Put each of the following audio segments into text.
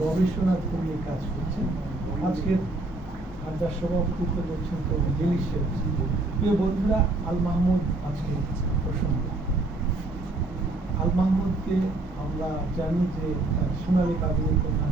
গবেষণা করিয়ে কাজ করছেন। আজকের আড্ডার সভাপতিত্ব করছেন তো ডিলিশিয়াস প্রিয় বন্ধুরা, আল মাহমুদ আজকে প্রসঙ্গ আল মাহমুদকে আমরা জানি যে তার সোনালী কাবিনের কথা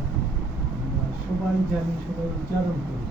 সবাই জানি, সবাই উচ্চারণ করি।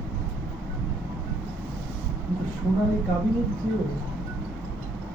কিন্তু সোনালী কাবিনের চেয়েও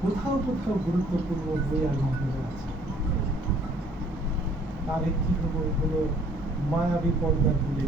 কোথাও কোথাও গুরুত্বপূর্ণ বই আল মাহমুদের আছে। তার একটি হলো হলো মায়াবী পর্দা তুলে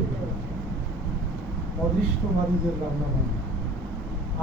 অদৃষ্টবাদীদের রান্নাবান্না।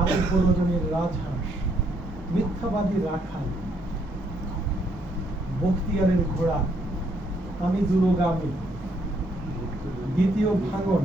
আরও প্রয়োজনের রাজহাঁস, মিথ্যাবাদী রাখাল বখতিয়ারের ঘোড়া আমি দূরগামী দ্বিতীয় ভাঙন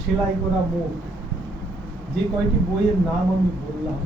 সেলাই করা মুখ। যে কয়টি বইয়ের নাম আমি বললাম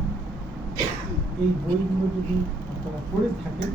এই বইগুলো যদি আপনারা পড়ে থাকেন,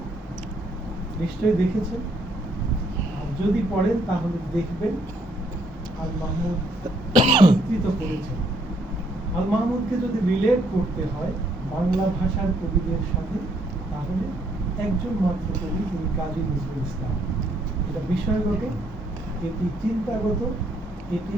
নিশ্চয়ই দেখেছেন। আর যদি পড়েন, তাহলে দেখবেন আল মাহমুদ চিত্রিত করেছেন। আল মাহমুদকে যদি রিলেট করতে হয় বাংলা ভাষার কবিদের সাথে, তাহলে একজন মাত্র কবি তিনি কাজী নজরুল ইসলাম। এটা বিষয়গত, এটি চিন্তাগত, এটি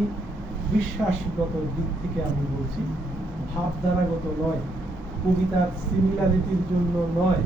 বিশ্বাসগত দিক থেকে আমি বলছি, ভাবধারাগত নয়। কবিতার সিমিলারিটির জন্য নয়,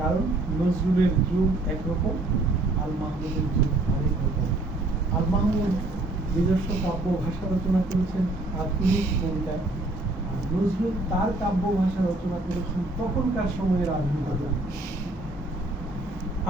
কারণ নজরুলের যুগ একরকম আল মাহমুদের যুগ আরেক রকম। আল মাহমুদ নিজস্ব কাব্য ভাষা রচনা করেছেন আধুনিক কবিতায় নজরুল তার কাব্য ভাষা রচনা করেছেন তখনকার সময়ের আধুনিকতা।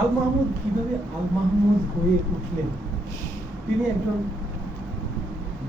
আল মাহমুদ কীভাবে আল মাহমুদ হয়ে উঠলেন? তিনি একজন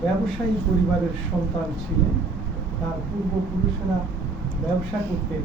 ব্যবসায়ী পরিবারের সন্তান ছিলেন, তার পূর্বপুরুষেরা ব্যবসা করতেন।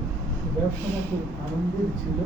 ব্যবসাটা খুব আনন্দের ছিল,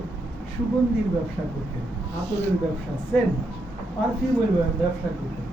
সুগন্ধির ব্যবসা করতেন। আতরের ব্যবসা সেন্ট পারফিউমের ব্যবসা করতেন।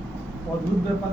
অদ্ভুত ব্যাপার।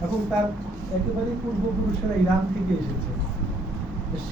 এবং তার একেবারে পূর্বপুরুষেরা ইরান থেকে এসেছে।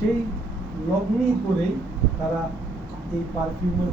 সেই লগ্নি করেই তারা এই পারফিউমের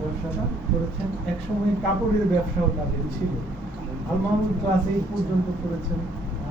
ব্যবসাটা করেছেন। একসময় কাপড়ের ব্যবসাও তাদের ছিল। আল মাহমুদ ক্লাস এই পর্যন্ত করেছেন,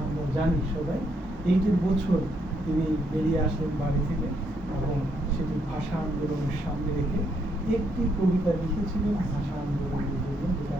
আমরা জানি সবাই। এইটির বছর তিনি বেরিয়ে আসেন বাড়ি থেকে এবং সেটি ভাষা আন্দোলনের সামনে রেখে একটি কবিতা লিখেছিলেন, ভাষা আন্দোলনের জন্য, যেটা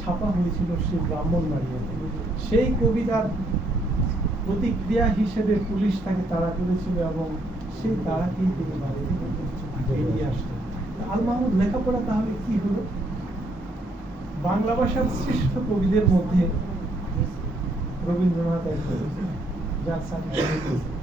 ছাপা হয়েছিল সে ব্রাহ্মণবাড়িয়াতে সেই কবিতার প্রতিক্রিয়া হিসেবে পুলিশ তাকে তাড়া করেছিল এবং সেই তাড়াকেই তিনি বাড়ি থেকে বেরিয়ে আসলেন। আল মাহমুদ, লেখাপড়া তাহলে কি হলো? বাংলা ভাষার শ্রেষ্ঠ কবিদের মধ্যে রবীন্দ্রনাথ একজন, যার সার্টিফিকেট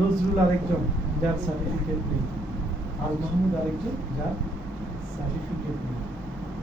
নজরুল আরেকজন, যার সার্টিফিকেট নেই। আল মাহমুদ আরেকজন, যার সার্টিফিকেট নেই।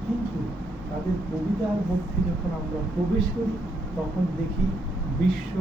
কিন্তু তাদের কবিতার মধ্যে যখন আমরা প্রবেশ করি, তখন দেখি বিশ্ব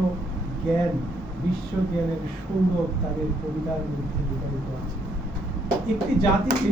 জ্ঞান, বিশ্ব জ্ঞানের সৌরভ তাদের কবিতার মধ্যে লুকায়িত আছে। একটি জাতিকে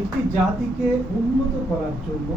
একটি জাতিকে উন্নত করার জন্য,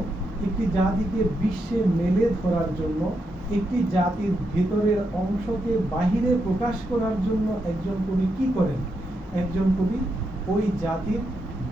একটি জাতিকে বিশ্বে মেলে ধরার জন্য একটি জাতির ভেতরের অংশকে বাহিরে প্রকাশ করার জন্য একজন কবি কি করেন? একজন কবি ওই জাতির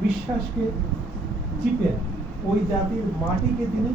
বিশ্বাসকে চিপে, ওই জাতির মাটিকে তিনি,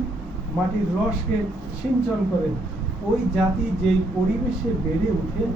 মাটির রসকে সিঞ্চন করেন। ওই জাতি যেই পরিবেশে বেড়ে ওঠে,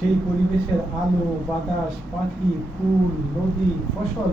সেই পরিবেশের আলো, বাতাস, পাখি, ফুল, নদী, ফসল,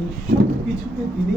এই সব কিছুকে তিনি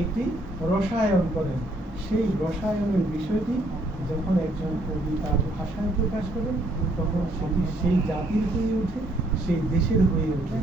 একটি রসায়ন করেন। সেই রসায়নের বিষয়টি যখন একজন কবি তার ভাষায় প্রকাশ করেন, তখন সেটি সেই জাতির হয়ে ওঠে, সেই দেশের হয়ে ওঠে।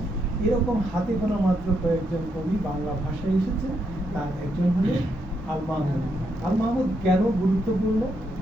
এরকম হাতে গোনা মাত্র কয়েকজন কবি বাংলা ভাষায় এসেছে। তার একজন হলেন আল মাহমুদ। আল মাহমুদ কেন গুরুত্বপূর্ণ?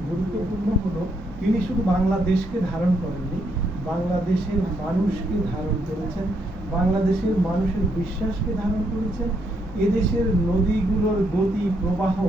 গুরুত্বপূর্ণ হলো, তিনি শুধু বাংলাদেশকে ধারণ করেননি, বাংলাদেশের মানুষকে ধারণ করেছেন, বাংলাদেশের মানুষের বিশ্বাসকে ধারণ করেছেন এদেশের নদীগুলোর গতি প্রবাহ,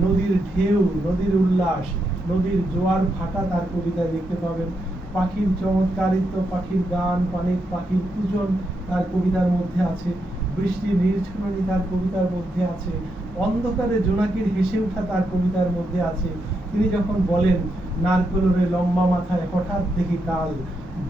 নদীর ঢেউ, নদীর উল্লাস, নদীর জোয়ার ভাটা তার কবিতায় দেখতে পাবেন। পাখির চমৎকারিত্ব, পাখির গান, পানির, পাখির পূজন তার কবিতার মধ্যে আছে। বৃষ্টির নির্ঝরণী তার কবিতার মধ্যে আছে। অন্ধকারে জোনাকির হেসে ওঠা তার কবিতার মধ্যে আছে। তিনি যখন বলেন নারকলরে লম্বা মাথায় হঠাৎ দেখি কাল।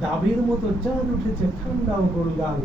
ডাবের মতো চাঁদ উঠেছে ঠান্ডা ও গোলগাল।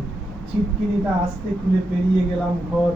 ছিটকিনিটা আস্তে খুলে পেরিয়ে গেলাম ঘর।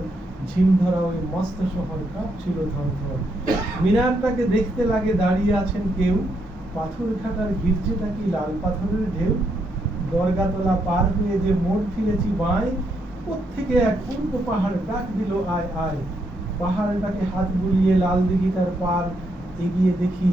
ঝিম ধরা ওই মস্ত শহর কাঁপছিল ধর মিনারটাকে দেখতে লাগে দাঁড়িয়ে আছেন কেউ। পাথর খাটার গির্জেটা কি লাল পাথরের ঢেউ? দরগাতলা পার হয়ে যে মোড় ফিরেছি বাঁয় থেকে এক পূর্ব পাহাড় ডাক দিল, আয় আয়। পাহাড়টাকে হাত বুলিয়ে লাল দিঘি তার পার এগিয়ে দেখি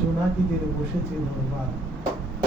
জোনাকিদের বসেছে ধরবার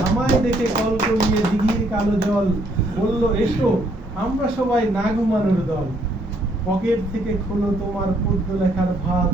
আমায় দেখে কল করিয়ে দিঘির কালো জল। বলল, এসো। আমরা সবাই না ঘুমানোর দল। পকেট থেকে খোলো তোমার পদ্য লেখার ভাঁজ।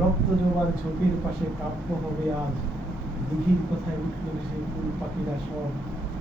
রক্ত জোয়ার ঝোপের পাশে কাব্য হবে আজ। দিঘির কথায় উঠল সেই ফুল পাখিরা সব।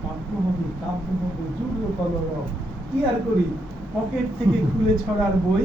কাব্য হবে কাব্য হবে, জুড়লো কলরব। কি আর করি? পকেট থেকে খুলে ছড়ার বই,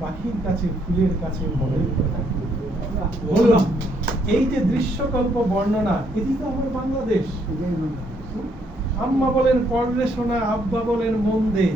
পাখির কাছে, ফুলের কাছে মনের কথা। এই যে দৃশ্যকল্প বর্ণনা, এটি তো আমার বাংলাদেশ। আম্মা বলেন পড়লে শোনা আব্বা বলেন মন দে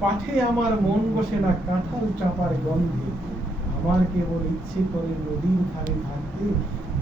পাঠে আমার মন বসে না কাঁঠাল চাপার গন্ধে। আমার কেবল ইচ্ছে করে নদীর ধারে থাকতে,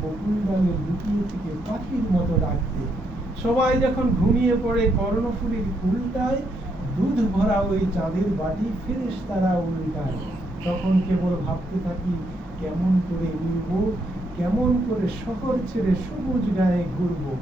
বকুল ডালে লুকিয়ে থেকে পাখির মতো ডাকতে। সবাই যখন ঘুমিয়ে পড়ে কর্ণফুলীর উল্টায়, দুধ ভরা ওই চাঁদের বাটি ফেরেস তারা উল্টায়। তখন কেবল ভাবতে থাকি, কেমন করে উড়বো কেমন করে শহর ছেড়ে সবুজ গায়ে ঘুরবো?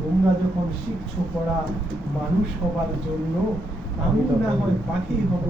তোমরা যখন শিখছো পড়া মানুষ হবার জন্য আমি না হয় পাখি হব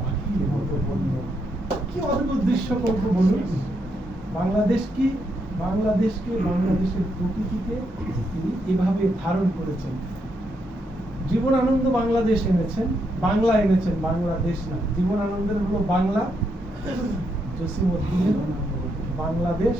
পাখির মতো বন্য। কি অদ্ভুত দৃশ্য কল্প বলুন। বাংলাদেশ কি? বাংলাদেশকে বাংলাদেশের প্রকৃতিকে তিনি এভাবে ধারণ করেছেন। জীবন আনন্দ বাংলাদেশ এনেছেন বাংলা এনেছেন বাংলাদেশ না। জীবন আনন্দের হলো বাংলা। জসিমউদ্দিনের বাংলাদেশ।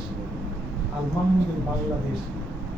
আল মাহমুদের বাংলাদেশ।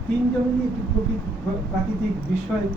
তিনজনেরই একটি প্রকৃতি প্রাকৃতিক বিষয়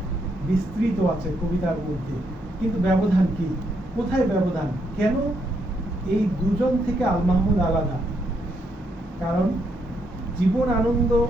বিস্তৃত আছে কবিতার মধ্যে। কিন্তু ব্যবধান কি? কোথায় ব্যবধান? কেন এই দুজন থেকে আল মাহমুদ আলাদা? কারণ জীবন আনন্দ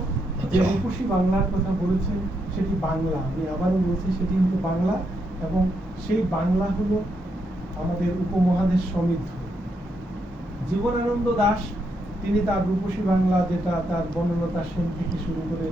যে রূপসী বাংলার কথা বলেছেন, সেটি বাংলা। আমি আবারও বলছি, সেটি হলো বাংলা এবং সেই বাংলা হলো আমাদের উপমহাদেশ সমৃদ্ধ। জীবনানন্দ দাস তিনি তার রূপসী বাংলা যেটা তার বনলতা সেন থেকে শুরু করে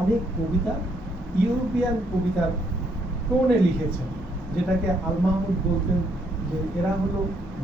অনেক কবিতা, ইউরোপিয়ান কবিতার টোনে লিখেছেন, যেটাকে আল মাহমুদ বলতেন যে এরা হলো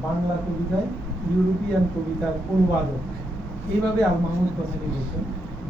বাংলা কবিতায় ইউরোপিয়ান কবিতার অনুবাদক। এইভাবে আল মাহমুদ কথাটি বলতেন।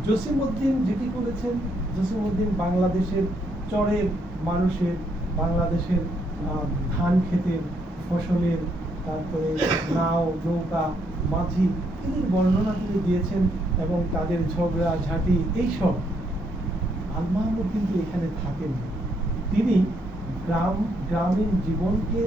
জসিমউদ্দিন যেটি করেছেন, জসিমউদ্দিন বাংলাদেশের চরের মানুষের, বাংলাদেশের ধান ক্ষেতের ফসলের তারপরে নাও নৌকা মাঝি এদের বর্ণনা তিনি দিয়েছেন এবং তাদের ঝগড়া ঝাঁটি এইসব আল মাহমুদ কিন্তু এখানে থাকেন। তিনি গ্রাম গ্রামীণ জীবনকে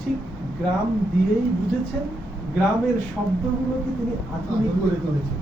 ঠিক গ্রাম দিয়েই বুঝেছেন গ্রামের শব্দগুলোকে তিনি আধুনিক করে তুলেছেন।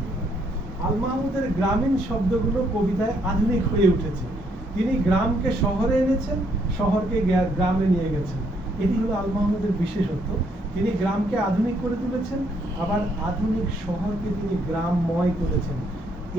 আল মাহমুদের গ্রামীণ শব্দগুলো কবিতায় আধুনিক হয়ে উঠেছে। তিনি গ্রামকে শহরে এনেছেন শহরকে গ্রামে নিয়ে গেছেন। এটি হলো আল মাহমুদের বিশেষত্ব। তিনি গ্রামকে আধুনিক করে তুলেছেন, আবার আধুনিক শহরকে তিনি গ্রামময় করেছেন।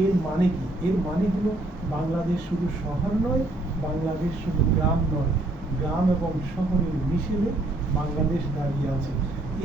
এর মানে কি? এর মানে হলো বাংলাদেশ শুধু শহর নয়, বাংলাদেশ শুধু গ্রাম নয়। গ্রাম এবং শহরের মিশেলে বাংলাদেশ দাঁড়িয়ে আছে।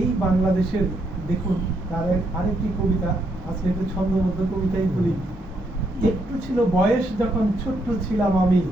এই বাংলাদেশের, দেখুন, তার আরেকটি কবিতা আজকে একটু ছন্দবদ্ধ কবিতাই বলি। একটু ছিল বয়স যখন ছোট্ট ছিলাম আমি,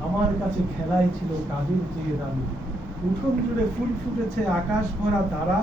আমার কাছে খেলাই ছিল কাজের চেয়ে দামি। উঠোন জুড়ে ফুল ফুটেছে, আকাশ ভরা তারা,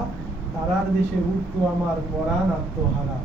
তারার দেশে উঠতো আমার পরাণ আত্মহারা।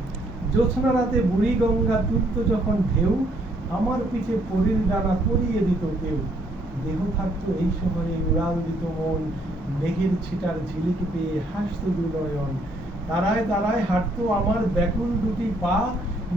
জ্যোৎস্না রাতে বুড়ি গঙ্গা তুলত যখন ঢেউ, আমার পিঠে পরির ডানা পরিয়ে দিত কেউ। দেহ থাকতো এই শহরে উড়াল দিত মন, মেঘের ছিটার ঝিলিক পেয়ে হাসতো দুনয়ন তারায় তারায় হাঁটতো আমার ব্যাকুল দুটি পা,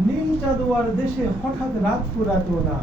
নীল চাঁদোয়ার দেশে হঠাৎ রাত ফুরাতো না।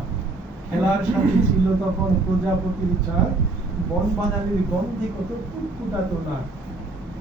খেলার সাথে ছিল তখন প্রজাপতির চাঁদ বনবাজারের গন্ধে কত ফুটফুটাতো না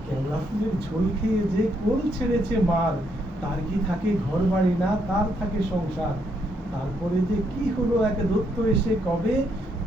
কেওড়া ফুলের ঝোল খেয়ে যে কোল ছেড়েছে মার, তার কি থাকে ঘর বাড়ি না তার থাকে সংসার? তারপরে যে কি হলো এক দত্ত এসে কবে?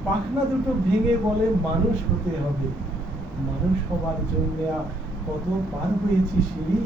পাখনা দুটো ভেঙে বলে মানুষ হতে হবে। মানুষ হবার জন্য কত পার হয়েছি সিঁড়ি?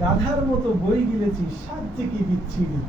গাধার মতো বই গিলেছি সাজ্জে কি বিচ্ছিরি।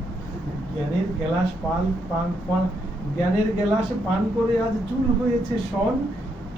জ্ঞানের গেলাস পাল পান পান, জ্ঞানের গেলাস পান করে আজ চুল হয়েছে সন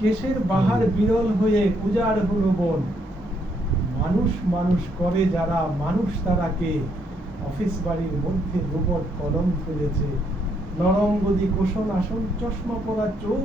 কেশের বাহার বিরল হয়ে উজাড় হলো বন। মানুষ মানুষ করে যারা মানুষ তারা কে অফিস বাড়ির মধ্যে রোবট কলম ফেলেছে নরম গদি কোষণ আসন চশমা পরা চোখ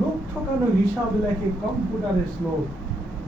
লোক ঠকানো হিসাব লেখে কম্পিউটারের শ্লোক।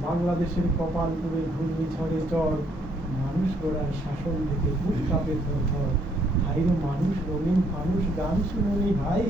বাংলাদেশের কপাল করে ঘূর্ণি ঘূর্ণিঝড়ে চর। মানুষ গড়ার শাসন থেকে বুক কাঁপে থর থর ভাইরে মানুষ রঙিন মানুষ গান শুনুনি ভাই।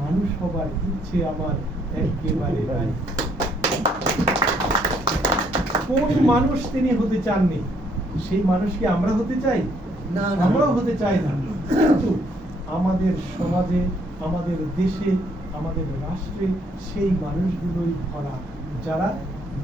মানুষ হবার ইচ্ছে আমার। একেবারে নাই কোন মানুষ তিনি হতে চাননি? সেই মানুষকে আমরা হতে চাই? না। আমরাও হতে চাই না। কিন্তু আমাদের সমাজে আমাদের দেশে আমাদের রাষ্ট্রে সেই মানুষগুলোই ভরা। যারা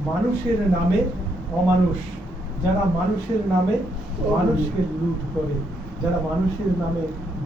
মানুষের নামে অমানুষ যারা মানুষের নামে মানুষকে লুট করে যারা মানুষের নামে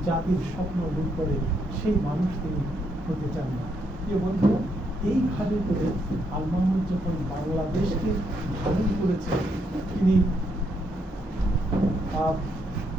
জাতির স্বপ্ন লুট করে সেই মানুষ তিনি হতে চান না। প্রিয় বন্ধু এইভাবে করে আল মাহমুদ যখন বাংলাদেশকে ধারণ করেছেন তিনি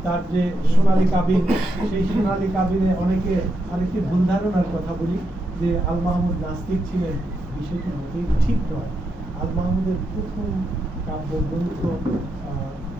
তার যে সোনালী কাবিন, সেই সোনালী কাবিনে অনেকে, আরেকটি ভুল ধারণার কথা বলি যে আল মাহমুদ নাস্তিক ছিলেন, বিষয়টি মোটেই ঠিক নয়। আল মাহমুদের প্রথম কাব্যগ্রন্থ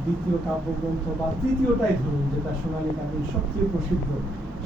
দ্বিতীয় কাব্যগ্রন্থ বা তৃতীয়টাই ধরুন, যেটা সোনালী কাবিন সবচেয়ে প্রসিদ্ধ।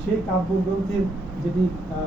সেই কাব্যগ্রন্থের যেটি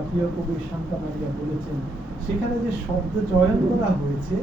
প্রিয় কবি শান্তা মারিয়া বলেছেন সেখানে যে শব্দ চয়ন করা হয়েছে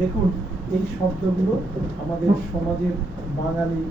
দেখুন এই শব্দগুলো আমাদের সমাজের বাঙালি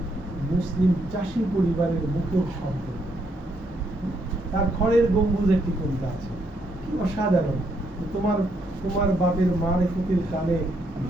মুসলিম চাষি পরিবারের মুখের শব্দ। তার খড়ের গম্বুজ একটি কবিতা আছে। কি অসাধারণ। তোমার তোমার বাপের মারেফতের কানে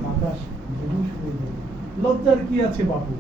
বাতাস বেহুশ হয়ে যাবে লজ্জার কি আছে বাপু?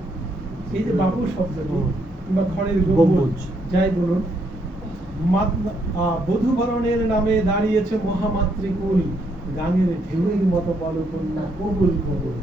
এই যে বাপু শব্দটি কিংবা খড়ের গম্বুজ। যাই বলুন বধূবরণের নামে দাঁড়িয়েছে মহামাতৃকুল, গাঙের ঢেউয়ের মতো বলো কন্যা কবুল কবুল।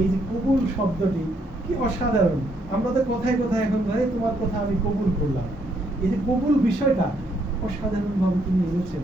এই যে কবুল শব্দটি, কি অসাধারণ। আমরা তো কথায় কথায় এখন ধরে তোমার কথা আমি কবুল করলাম। এই যে কবুল বিষয়টা অসাধারণ ভাবে তিনি এনেছেন।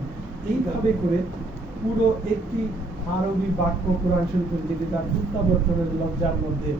এইভাবে করে পুরো একটি আরবি বাক্য কোরআন শরীফের যেটি তার প্রত্যাবর্তনের লজ্জার মধ্যে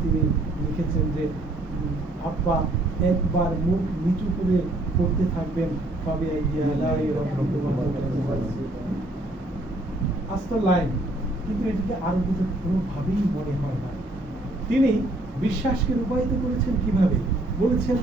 তিনি লিখেছেন যে আব্বা, একবার মুখ নিচু করে পড়তে থাকবেন তবে আস্ত লাইন কিন্তু এটিকে আরবিতে কোনোভাবেই মনে হয় না। তিনি বিশ্বাসকে রূপায়িত করেছেন কীভাবে? বলেছেন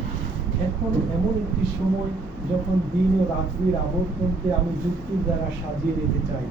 এখন এমন একটি সময় যখন দিন ও রাত্রির আবর্তনকে আমি যুক্তির দ্বারা সাজিয়ে নিতে চাই।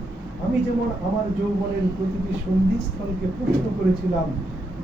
আমি যেমন আমার যৌবনের প্রতিটি সন্ধিস্থলকে প্রশ্ন করেছিলাম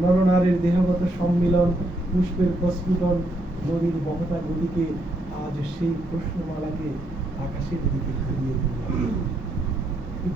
নরনারীর দেহগত সম্মিলন পুষ্পের প্রস্ফুটন নদীর বহতা গতিকে আজ সেই প্রশ্নমালাকে আকাশের দিকে ঘুরিয়ে এই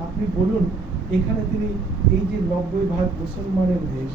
আপনি বলুন, এখানে তিনি এই যে নব্বই ভাগ মুসলমানের দেশ,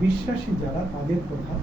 বিশ্বাসী যারা, তাদের কথা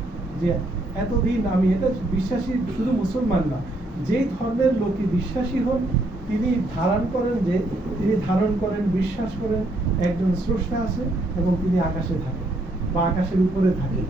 যে এতদিন আমি, এটা বিশ্বাসী শুধু মুসলমান না যে ধর্মের লোকে বিশ্বাসী হন, তিনি ধারণ করেন যে, তিনি ধারণ করেন, বিশ্বাস করেন, একজন স্রষ্টা আছে এবং তিনি আকাশে থাকেন বা আকাশের উপরে থাকেন।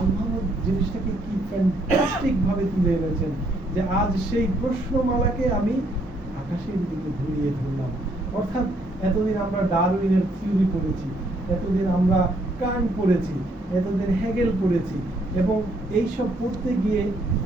আল্লাহ জিনিসটাকে কি ফ্যান্টাস্টিক ভাবে তুলে এনেছেন? যে আজ সেই প্রশ্নমালাকে আমি আকাশের দিকে ঘুরিয়ে ধরলাম। অর্থাৎ এতদিন আমরা ডারউইনের থিওরি পড়েছি, এতদিন আমরা কান পড়েছি, এতদিন হেগেল পড়েছি এবং এই সব পড়তে গিয়ে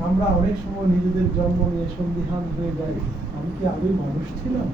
আমরা অনেক সময় নিজেদের জন্ম নিয়ে সন্দিহান হয়ে যাই। আমি কি আগে মানুষ ছিলাম?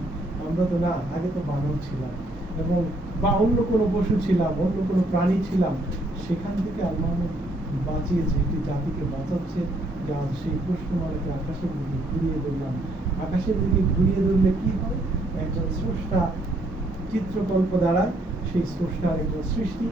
আমরা তো না, আগে তো বানর ছিলাম এবং বা অন্য কোনো পশু ছিলাম, অন্য কোনো প্রাণী ছিলাম। সেখান থেকে আল্লাহ বাঁচিয়েছে একটি জাতিকে বাঁচাচ্ছে, যে সেই প্রশ্নমালাকে আকাশের দিকে ঘুরিয়ে ধরলাম আকাশের দিকে ঘুরিয়ে ধরলে কি হয়? একজন স্রষ্টা চিত্রকল্প দ্বারা সেই স্রষ্টার একজন সৃষ্টি,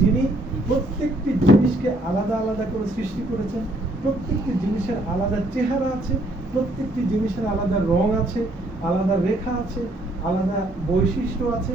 যিনি প্রত্যেকটি জিনিসকে আলাদা আলাদা করে সৃষ্টি করেছেন। প্রত্যেকটি জিনিসের আলাদা চেহারা আছে, প্রত্যেকটি জিনিসের আলাদা রং আছে, আলাদা রেখা আছে, আলাদা বৈশিষ্ট্য আছে।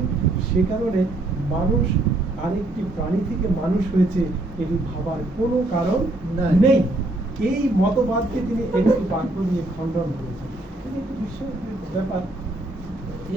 সে কারণে মানুষ আরেকটি প্রাণী থেকে মানুষ হয়েছে এটি ভাবার কোনো কারণ নেই। এই মতবাদকে তিনি একটি বাক্য দিয়ে খণ্ডন করেছেন। তিনি একটি ব্যাপার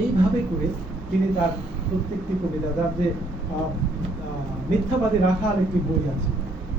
এইভাবে করে তিনি তার প্রত্যেকটি কবিতা তার যে মিথ্যাবাদী রাখার একটি বই আছে।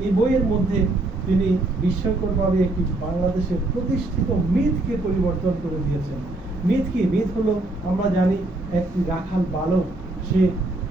এই বইয়ের মধ্যে তিনি বিস্ময়করভাবে একটি বাংলাদেশের প্রতিষ্ঠিত মিথকে পরিবর্তন করে দিয়েছেন। মিথ কি? মিথ হলো আমরা জানি একটি রাখাল বালক। সে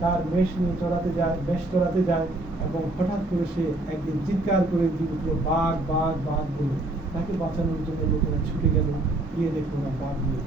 তার মেষ নিয়ে চড়াতে যায় বেশ চড়াতে যায় এবং হঠাৎ করে সে একদিন চিৎকার করে দিয়ে বাঘ বাঘ বাঘ বলে। তাকে বাঁচানোর জন্য লোকেরা ছুটে গেল, গিয়ে দেখল না বাঘ নেই।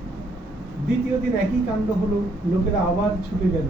দ্বিতীয় দিন একই কাণ্ড হলো, লোকেরা আবার ছুটে গেল।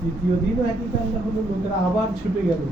তৃতীয় দিনও একই কাণ্ড হলো, লোকেরা আবার ছুটে গেল।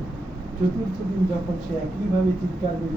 চতুর্থ দিন যখন সে একইভাবে চিৎকার দিল,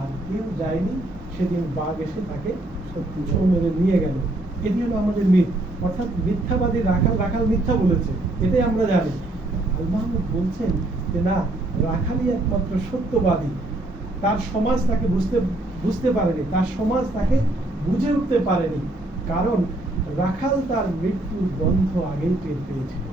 আর কেউ যায়নি, সেদিন বাঘ এসে তাকে সত্যি ছো মেরে নিয়ে গেল। এটি হলো আমাদের মিথ অর্থাৎ মিথ্যাবাদী রাখাল রাখাল মিথ্যা বলেছে। এটাই আমরা জানি। আল মাহমুদ বলছেন যে, না রাখালই একমাত্র সত্যবাদী। তার সমাজ তাকে বুঝতে বুঝতে পারেনি। তার সমাজ তাকে বুঝে উঠতে পারেনি। কারণ রাখাল তার মৃত্যুর গন্ধ আগেই টের পেয়েছিল।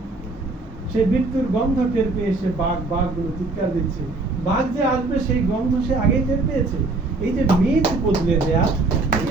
সেই মৃত্যুর গন্ধ টের পেয়ে সে বাঘ বাঘগুলো চিৎকার দিচ্ছে। বাঘ যে আসবে, সেই গন্ধ সে আগেই টের পেয়েছে। এই যে মিথ বদলে দেয়া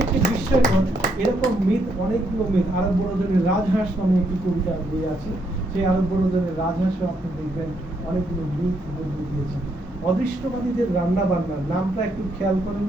একটি বিস্ময়কর এরকম মিথ, অনেকগুলো মিথ। আরব বড়জনের রাজহাঁস নামে একটি কবিতা বই আছে। সেই আরব বড়জনের রাজহাঁসও আপনি দেখবেন অনেকগুলো মিথ বদলে দিয়েছেন অদৃষ্টবাদীদের রান্না বান্না, নামটা একটু খেয়াল করেন।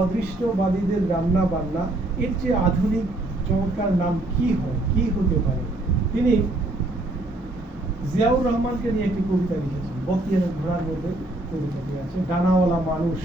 অদৃষ্টবাদীদের রান্না বান্না, এর যে আধুনিক, চমৎকার নাম কি হয়? কি হতে পারে? তিনি জিয়াউর রহমানকে নিয়ে একটি কবিতা লিখেছেন। বকিয়ানের ঘোড়ার মধ্যে কবিতাটি আছে, ডানাওয়ালা মানুষ।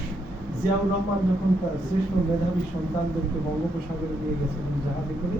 জিয়াউর রহমান যখন তার শ্রেষ্ঠ মেধাবী সন্তানদেরকে বঙ্গোপসাগরে নিয়ে গেছিলেন জাহাজে করে,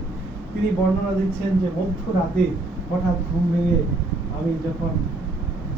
তিনি বর্ণনা দিচ্ছেন যে মধ্যরাতে হঠাৎ ঘুম ভেঙে আমি যখন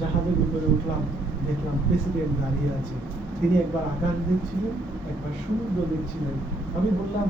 জাহাজের উপরে উঠলাম, দেখলাম প্রেসিডেন্ট দাঁড়িয়ে আছে। তিনি একবার আকাশ দেখছিলেন, একবার সমুদ্র দেখছিলেন। আমি বললাম,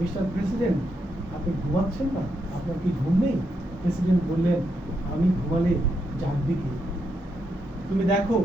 মিস্টার প্রেসিডেন্ট, আপনি ঘুমাচ্ছেন না? আপনার কি ঘুম নেই? প্রেসিডেন্ট বললেন, আমি ঘুমালে জাগবে কি? তুমি দেখো,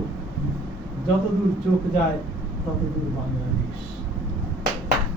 যতদূর চোখ যায় 到这个方面的律师。